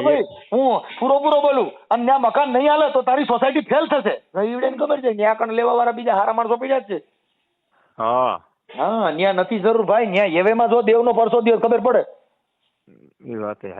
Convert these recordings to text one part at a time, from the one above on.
ભાઈ હું પૂરો પૂરો બોલું. અને ત્યાં મકાન નહીં હાલે તો તારી સોસાયટી ફેલ થશે. રવિડે ખબર છે ત્યાં કણ લેવા વાળા બીજા હારા માણસો પડ્યા છે. હા. હા ત્યાં નથી જરૂર ભાઈ ત્યાં એવેમાં જો દેવનો પરસો દિવસ ખબર પડે. એ વાત એ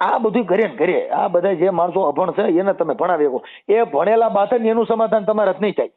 આ બધું ઘરે ને ઘરે આ બધા જે માણસો અભણ છે એને તમે ભણાવી શકો. એ ભણેલા ને એનું સમાધાન તમારે જ નહીં થાય.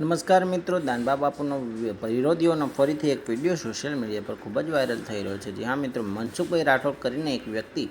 નમસ્કાર મિત્રો દાનબા બાપુનો વિરોધીઓનો ફરીથી એક વીડિયો સોશિયલ મીડિયા પર ખૂબ જ વાયરલ થઈ રહ્યો છે. જ્યાં હા મિત્રો મનસુખભાઈ રાઠોડ કરીને એક વ્યક્તિ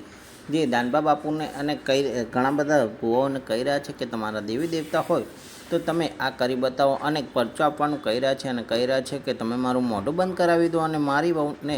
જે દાનબા બાપુને અને કઈ ઘણા બધા ભુવાઓને કહી રહ્યા છે કે તમારા દેવી દેવતા હોય, તો તમે આ કરી બતાવો. અને પરચો આપવાનું કહી રહ્યા છે અને કહી રહ્યા છે કે તમે મારું મોઢું બંધ કરાવી દો અને મારી વહુને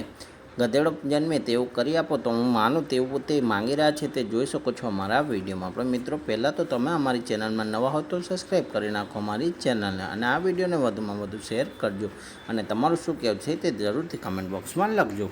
ગધેડો જન્મે તેવું કરી આપો. તો હું માનું તેવું તે માંગી રહ્યા છે, તે જોઈ શકો છો અમારા વિડીયોમાં. આપણે મિત્રો, પહેલાં તો તમે અમારી ચેનલમાં નવા હો તો સબસ્ક્રાઈબ કરી નાખો અમારી ચેનલને અને આ વિડીયોને વધુમાં વધુ શેર કરજો. અને તમારું શું કહેવું છે તે જરૂરથી કમેન્ટ બોક્સમાં લખજો.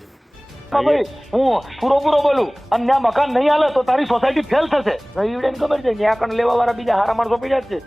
ભાઈ હું પૂરો પૂરો બોલું. અને ત્યાં મકાન નહીં હાલે તો તારી સોસાયટી ફેલ થશે. રવિડે ખબર છે? ત્યાં કણ લેવા વાળા બીજા હારા માણસો પીડ્યા છે.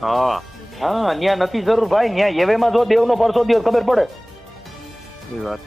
હા. હા ત્યાં નથી જરૂર ભાઈ. ત્યાં એવેમાં જો દેવનો પરસો દિવસ ખબર પડે. એ વાત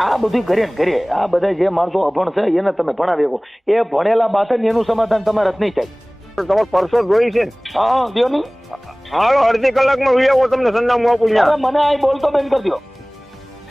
આ બધું ઘરે ને ઘરે. આ બધા જે માણસો અભણ છે એને તમે ભણાવી શકો. એ ભણેલા બાથે ને એનું સમાધાન તમારે જ નહીં થાય. તમારો પરસો જોઈ છે હા હા દેવની? હાલો અડધી કલાકમાં હું આવો તમને સંદામ આપું મને આ બોલતો બેન કરી દો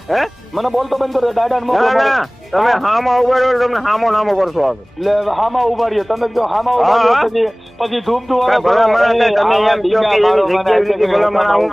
હે? મને બોલતો બંધ કરો દાદા ના તમે હામા ઉભાડ્યો તમને હામો નામો કરશો આવે એટલે હામા ઉભાડ્યો તમે જો હામા ઉભાડ્યો પછી પછી ધૂમ ધૂમ ભલા મને તમે એમ બીજો કે એવી જગ્યાએ લીધી ભલા મને હું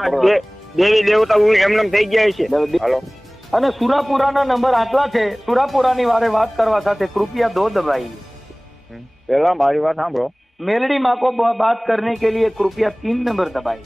દેવી દેવતા હું એમનેમ થઈ ગયા છે હાલો. અને સુરાપુરાના નંબર આટલા છે. સુરાપુરા ની વારે વાત કરવા સાથે કૃપયા દો દબાઈ. મારી વાત સાંભળો. મેલડી માકો બાત કરને કે લીએ કૃપયા તીન નંબર દબાઈ.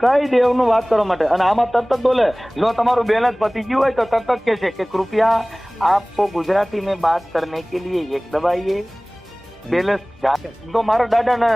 કઈ દેવનું વાત કરવા માટે? અને આમાં તરત જ બોલે જો તમારું બેલેન્સ પતી ગયું હોય તો તરત જ કહેશે કે કૃપયા આપકો ગુજરાતી મેં બાત કરને કે લીએ એક દબાઈએ. બેલેન્સ તો મારા દાદાને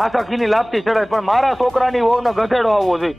હાસાખીની લાભથી ચડાય પણ મારા છોકરાની વહુને ગધેડો આવવો જોઈએ.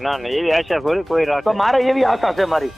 ના ના એવી આશા થોડી કોઈ રાખ. તો મારે એવી આશા છે મારી.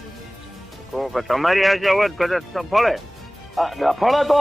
તમારી આશા હોય કદાચ ફળે. ફળે તો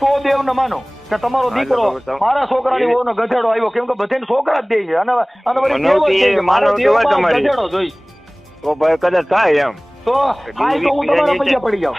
તો દેવ ન માનો. કે તમારો દીકરો મારા છોકરાની વહુનો ગધેડો આવ્યો. કેમ કે બધાને છોકરા જ દે છે. અને અને વળી મારો દેવ તમારી. ગધેડો જોઈ. તો ભાઈ કદાચ થાય એમ. તો હાય તો હું તમારા પૈસા પડી જાઉં.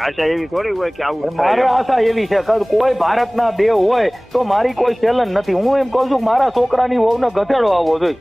આશા એવી થોડી હોય કે આવું મારે આશા એવી છે કે કોઈ ભારતના દેવ હોય તો મારી કોઈ ચેલન નથી. હું એમ કહું છું કે મારા છોકરાની વહુને ગધેડો આવવો જોઈએ.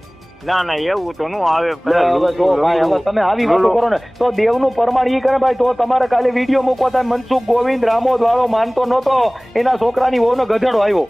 ના ના એવું તો નું આવે ભાઈ હવે તમે આવી વાતો કરો ને તો દેવનું પ્રમાણ ઈ કરે ભાઈ તો તમારે કાલે વીડિયો મૂકવા થાય મનસુખ ગોવિંદ રામોદ વાળો માનતો નતો એના છોકરાની વહુનો ગધેડો આવ્યો.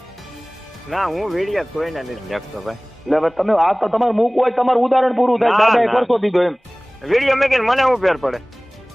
ના હું વેડિયા કોઈને નથી લખતો ભાઈ. એટલે તમે આ તો તમારે મૂકવું હોય તમારું ઉદાહરણ પૂરું થાય દાદાએ. પરસો દીધો એમ. વીડિયો મેં કીધું મને હું ફેર પડે?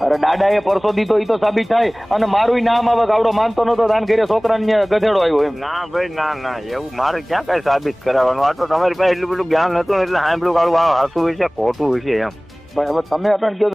અરે દાદાએ પરસો દીધો એ તો સાબિત થાય. અને મારું નામ આવે આવડો માનતો નતો દાન ઘરે છોકરાને ગધેડો આવ્યો એમ. ના ભાઈ ના ના એવું મારે ક્યાં કઈ સાબિત કરાવવાનું? આ તો તમારી પાસે એટલું બધું જ્ઞાન હતું એટલે સાંભળ્યું કાળું આ હાસું હોય છે ખોટું હોય છે એમ. ભાઈ હવે તમે અટણ